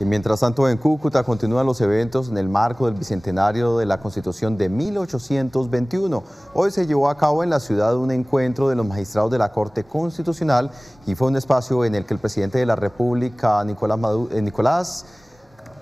Y mientras tanto en Cúcuta continúan los eventos en el marco del bicentenario de la Constitución de 1821. Hoy se llevó a cabo en la ciudad un encuentro de los magistrados de la Corte Constitucional y fue un espacio en el que el presidente de la República, Nicolás, eh, Nicolás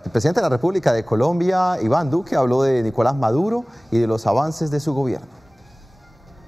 el presidente de la República de Colombia, Iván Duque, habló de Nicolás Maduro y de los avances de su gobierno.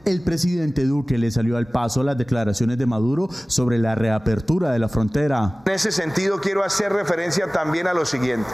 El presidente Duque le salió al paso las declaraciones de Maduro sobre la reapertura de la frontera. En ese sentido quiero hacer referencia también a lo siguiente.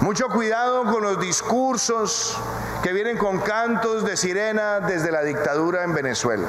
Mucho cuidado con los discursos que vienen con cantos de sirena desde la dictadura en Venezuela,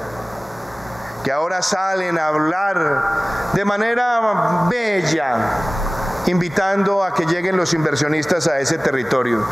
que ahora salen a hablar de manera bella, invitando a que lleguen los inversionistas a ese territorio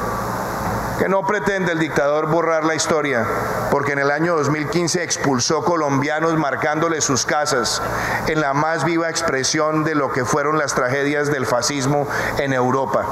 que no pretende el dictador borrar la historia, porque en el año 2015 expulsó colombianos marcándole sus casas en la más viva expresión de lo que fueron las tragedias del fascismo en Europa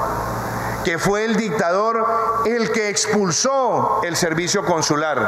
que fue el dictador el que expulsó el servicio consular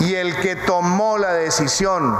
y el que tomó la decisión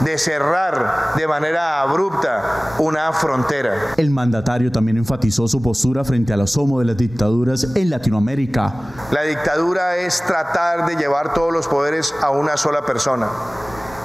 de cerrar de manera abrupta una frontera. El mandatario también enfatizó su postura frente al asomo de las dictaduras en Latinoamérica. La dictadura es tratar de llevar todos los poderes a una sola persona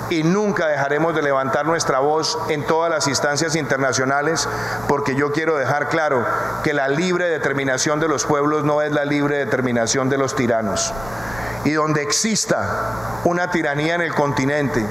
y nunca dejaremos de levantar nuestra voz en todas las instancias internacionales porque yo quiero dejar claro que la libre determinación de los pueblos no es la libre determinación de los tiranos. Y donde exista una tiranía en el continente,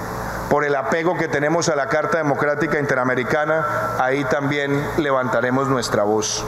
por el apego que tenemos a la Carta Democrática Interamericana, ahí también levantaremos nuestra voz.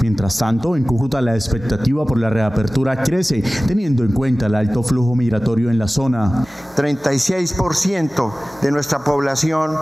Mientras tanto, en Cúcuta la expectativa por la reapertura crece, teniendo en cuenta el alto flujo migratorio en la zona. 36% de nuestra población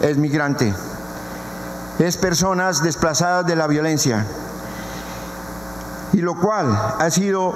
es migrante. Es personas desplazadas de la violencia. Y lo cual ha sido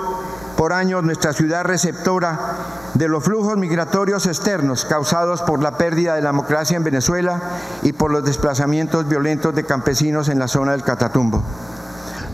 por años nuestra ciudad receptora de los flujos migratorios externos causados por la pérdida de la democracia en Venezuela y por los desplazamientos violentos de campesinos en la zona del Catatumbo.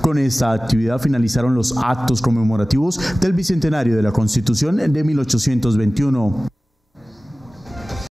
Con esta actividad finalizaron los actos conmemorativos del Bicentenario de la Constitución de 1821.